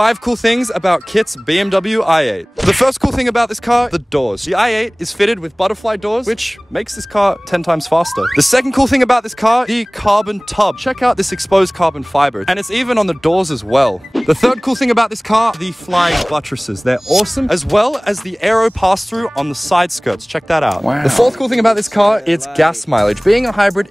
five cool things about Kit's BMW i8. The first cool thing about this car, the doors. The i8 is fitted with butterfly doors, which makes this car 10 times faster. The second cool thing about this car, the carbon tub. Check out this exposed carbon fiber, and it's even on the doors as well. The third cool thing about this car, the flying buttresses. They're awesome, as well as the aero pass-through on the side skirts. Check that out. Wow. The fourth cool thing about this car, it's gas mileage. Being a hybrid,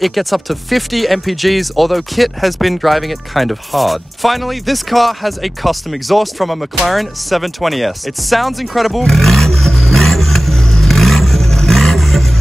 it gets up to 50 mpgs, although Kit has been driving it kind of hard. Finally, this car has a custom exhaust from a McLaren 720S. It sounds incredible.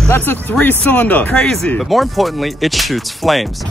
That's a three cylinder. Crazy. But more importantly, it shoots flames.